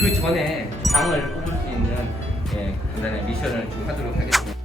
그 전에 방을 뽑을 수 있는 예, 간단한 미션을 좀 하도록 하겠습니다.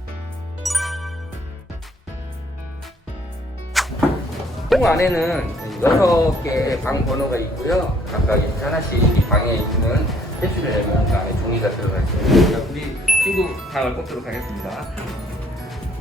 통 안에는 여섯 개의 방 번호가 있고요. 각각 이렇게 하나씩 이 방에 있는 회수를 내면 그 안에 종이가 들어가 있습니다. 우리 친구 방을 뽑도록 하겠습니다.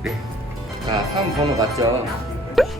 네. 자, 3번호 맞죠?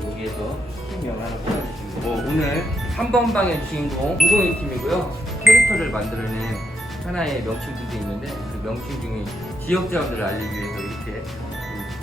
여기에서 팀명 하나 뽑아주시고 뭐 오늘 3번 방의 주인공 우동이 팀이고요. 캐릭터를 만들어낸 하나의 명칭들도 있는데 그 명칭 중에 지역자원들을 알리기 위해서 이렇게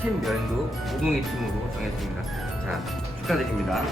팀 명도 우동이 팀으로 정했습니다. 자, 축하드립니다.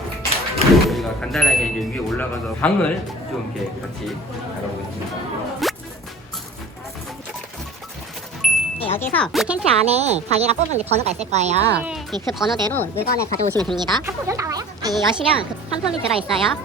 저희가 간단하게 이제 위에 올라가서 방을 좀 이렇게 같이 알아보겠습니다. 네, 여기서 이 텐트 안에 자기가 뽑은 이제 번호가 있을 거예요. 네, 그 번호대로 물건을 가져오시면 됩니다. 갖고 여기 나와요? 네, 여시면 그 판품이 들어있어요.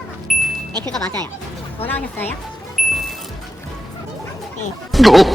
네, 그거 맞아요. 뭐 나오셨어요? 네.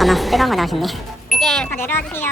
어머, 뜨거운 거 나오셨네. 이제 다 내려와 주세요.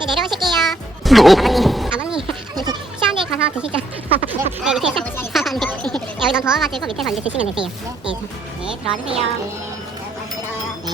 네, 내려오실게요. 아버님, 아버님. 데 가서 드시죠. 네, 밑에. 네, 여기 너무 더워가지고 밑에서 이제 드시면 되세요. 네, 자, 네, 들어와 주세요. 네.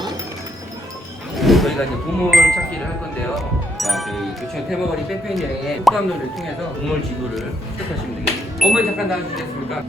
저희가 이제 보물 찾기를 할 건데요. 자, 저희 교촌 태머거리 빼빼인 여행의 속담론을 통해서 보물 지도를 시작하시면 되겠습니다. 어머니 잠깐 나와주시겠습니까?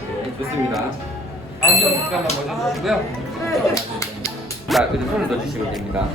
네, 좋습니다. 안경 잠깐만 먼저 주시고요. 자, 그래서 손을 넣어주시면 됩니다.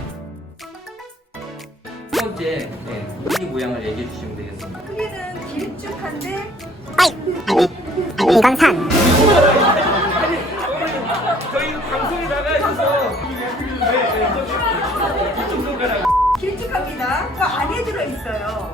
첫 번째, 네, 크기 모양을 얘기해 주시면 되겠습니다. 크기는 길쭉한데 이건 산. 저희 방송에 나가 있어서 이쪽 손가락 길쭉합니다. 그 안에 들어 있어요.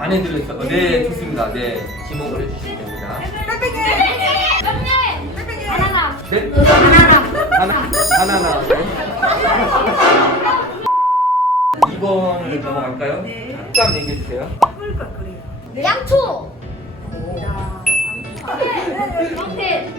안에 들어있어. 어, 네, 좋습니다. 네, 지목을 해주시면 됩니다. 하나. 네? 하나, 하나나. 네. 2번을 넘어갈까요? 네. 딱 얘기해주세요. 네. 양초. 네.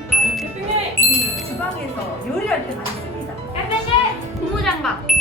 우리 주방에서 요리할 때 많이 씁니다. 빼빼빼. 고무장갑.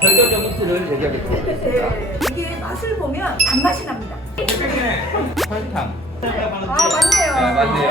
결정적 힌트를 얘기하겠습니다. 네. 이게 맛을 보면 단맛이 납니다. 설탕. 아 맞네요. 아, 맞네요.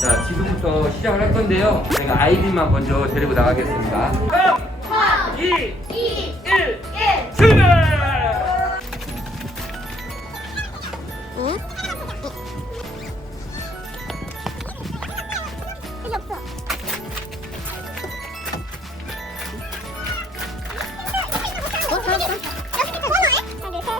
자, 지금부터 시작을 할 건데요. 제가 아이디만 먼저 데리고 나가겠습니다. 3, 2,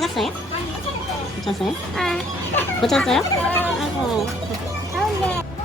찾았어요? 못 찾았어요? 못 찾았어요? 아이고.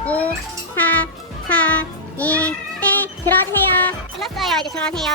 5, 4, 4, 2, 땡. 들어와주세요. 끝났어요. 이제 들어가세요.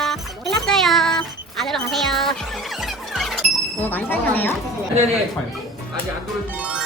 끝났어요. 안으로 가세요. 오, 많이 살려네요. 네네. 아직 안 돌아주셨어요.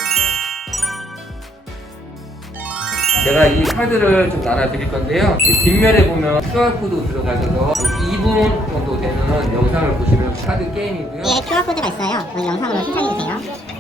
제가 이 카드를 좀 나눠드릴 건데요. 이 뒷면에 보면 QR코드 들어가셔서 2분 정도 되는 영상을 보시면 카드 게임이고요. 예, QR코드가 있어요. 여기 영상으로 신청해주세요.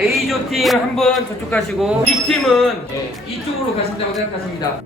A조 팀 한 번 저쪽 가시고 B 팀은 예, 이쪽으로 가신다고 생각하십니다.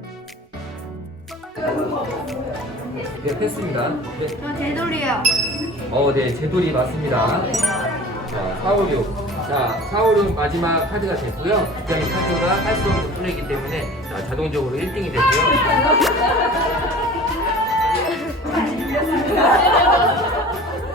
네, 됐습니다. 네. 저 제돌이요. 어, 네, 제돌이 맞습니다. 자, 456. 자, 456 마지막 카드가 됐고요. 그 다음에 카드가 할수 없는 플레이기 때문에 자, 자동적으로 1등이 됐고요.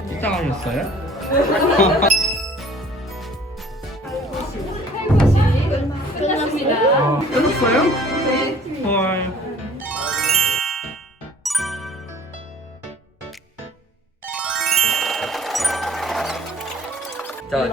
식당하셨어요? 끝났어요?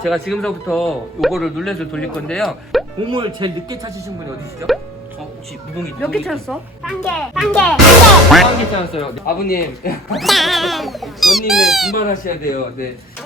제가 지금서부터 요거를 눌렛을 돌릴 건데요. 보물 제일 늦게 찾으신 분이 어디시죠? 어, 혹시 무동이 몇 개 찾았어? 한 개, 한 개, 한 한개 찾았어요. 네, 아버님, 원님의 분발하셔야 돼요. 네. 개.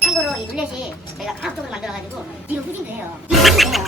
참고로 이 룰렛이 저희가 과학적으로 만들어가지고 뒤로 후진도 해요. 뒤로 후진도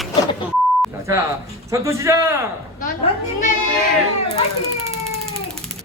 해요. 자, 자, 전투 시작! 넌 런닝맨. 네. 화이팅.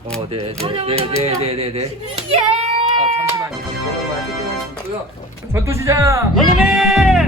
어, 네, 네, 네, 네, 네, 네, 네. 아, 잠 시만요. 이거만 세팅할 수 있고요. 전투시장 원룸에!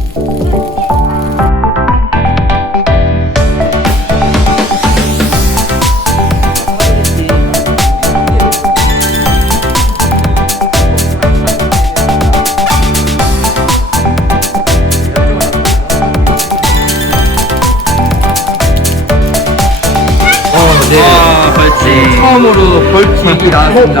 처음으로 벌칙이 나왔습니다.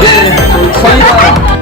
네, 저희가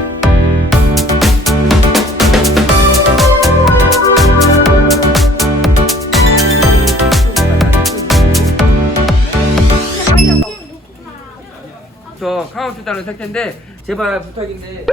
저 카운트다운을 셀 텐데 제발 부탁인데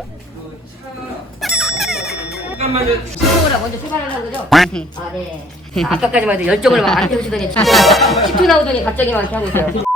잠깐만요. 시청을 먼저 출발하려고 그러죠? 아, 네. 아, 아까까지만 해도 열정을 막 안 태우시더니 10초 나오더니 갑자기 막 이렇게 하고 있어요.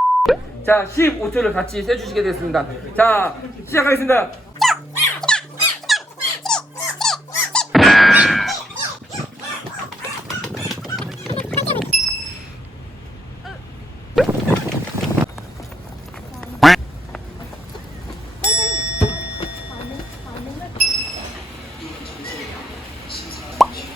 자, 15초를 같이 세주시게 됐습니다. 자, 시작하겠습니다.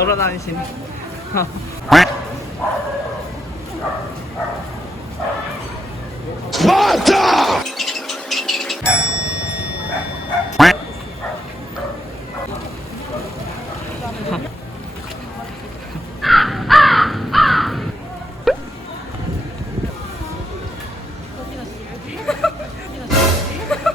걸어 다니시네.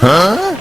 진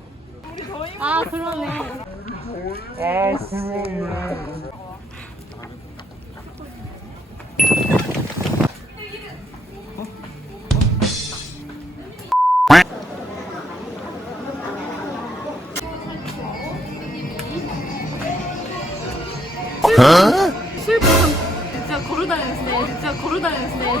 걸어다니는 스타일.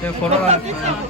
내가 걸어 다녔어요.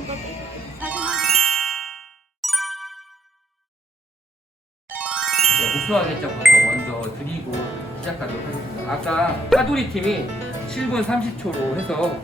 목수와 결정부터 먼저 드리고 시작하도록 하겠습니다. 아까 파도리 팀이 7분 30초로 해서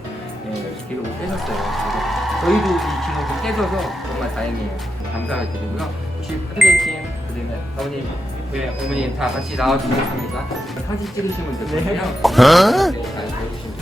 네, 기록을 깨셨어요. 그래서 저희도 이 기록을 깨져서 정말 다행이에요. 감사를 드리고요. 혹시 파도리 팀, 그다음에 어머님, 네, 어머님 다 같이 나와주셨습니까? 사진 찍으시면 되고요. 네, 잘 보여주시면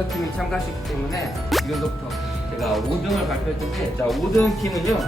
다섯 팀이 참가하시기 때문에 지금부터 제가 5등을 발표할 텐데 자 5등 팀은요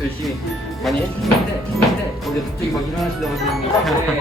열심히 많이 했는데 했는데 어제 갑자기 막. 네.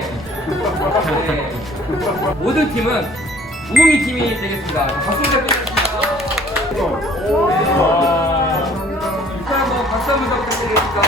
네. 5등 팀은 우미 팀이 되겠습니다 자, 박수 부탁드리겠습니다 일단 한번 박수 한번 부탁드리겠습니다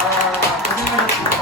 아, 고생하셨습니다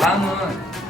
다음은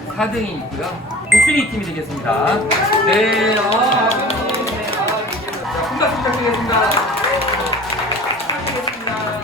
4등이 있고요 복순이 팀이 되겠습니다 네, 네, 아, 박수 부탁드리겠습니다.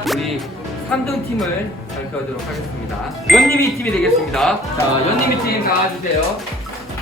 우리 3등 팀을 발표하도록 하겠습니다. 연님이 팀이 되겠습니다. 자, 연님이 팀 나와주세요.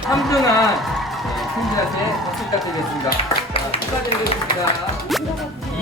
3등한 승진한테 박수 부탁드리겠습니다. 자, 축하드리겠습니다.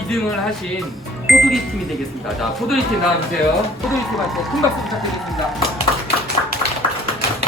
2등을 하신 포도리 팀이 되겠습니다. 자, 포도리 팀 나와주세요. 포도리 팀한테 큰 박수 부탁드리겠습니다.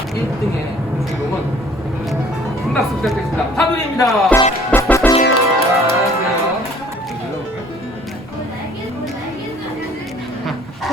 1등의 주인공은 큰 박수 부탁드리겠습니다. 파도리입니다.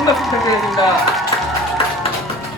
큰 박수 부탁드립니다.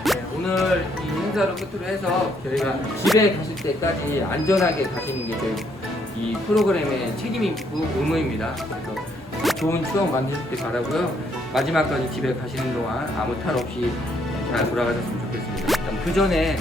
네, 오늘 이 행사를 끝으로 해서 저희가 집에 가실 때까지 안전하게 가시는 게 저희 이 프로그램의 책임이고 의무입니다. 그래서 좋은 추억 만드실 때 바라고요. 마지막까지 집에 가시는 동안 아무 탈 없이 잘 돌아가셨으면 좋겠습니다. 그 전에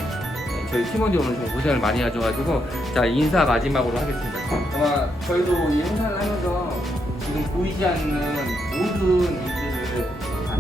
저희 팀원들이 오늘 좀 고생을 많이 하셔가지고 자 인사 마지막으로 하겠습니다. 아마 저희도 이 행사를 하면서 지금 보이지 않는 모든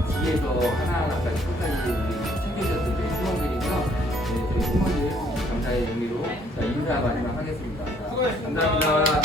뒤에서 하나하나까지 끝까지 우리 챙겨주셨던 저희 팀원들이고요. 네, 저희 팀원들 감사의 의미로 자, 인사 마지막 하겠습니다. 자, 감사합니다.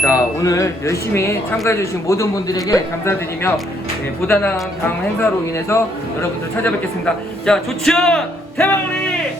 자 오늘 열심히 참가해주신 모든 분들에게 감사드리며 예, 보다 나은 다음 행사로 인해서 여러분들 찾아뵙겠습니다. 자 조치현 대마무리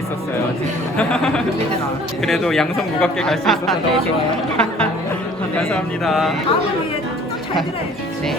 어 너무 재밌었어요. 그래도 양성 무겁게 갈 수 있어서 너무 좋아요. 감사합니다. 다음으로 얘또잘 들어야지. 네.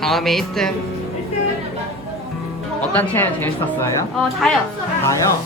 다음에 1등. 어떤 체험 재밌었어요? 어 다요. 나요.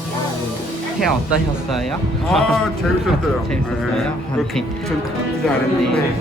체험 어떠셨어요? 아 재밌었어요. 재밌었어요? 네, 그렇게 전 기대 안 했는데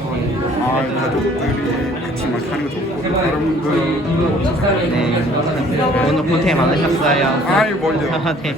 아 가족들이 같이 막 사는 거 좋고 여러분들 네. 오늘 고생 많으셨어요. 아이 멀죠. 네.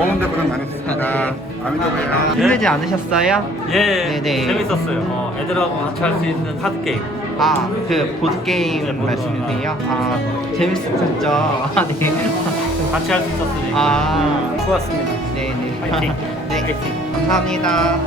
오늘 고생 많으셨습니다. 다음에 또 봬요. 힘들지 않으셨어요? 예, 네네. 재밌었어요. 어, 애들하고 같이 할 수 있는 카드 게임. 아, 그 보드 게임 네, 말씀이세요? 아, 재밌었죠. 아, 네. 같이 할 수 있었으니 아, 좋았습니다. 네, 네. 파이팅. 네, 파이팅. 감사합니다.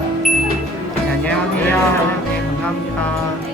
네, 안녕하세요. 네, 감사합니다.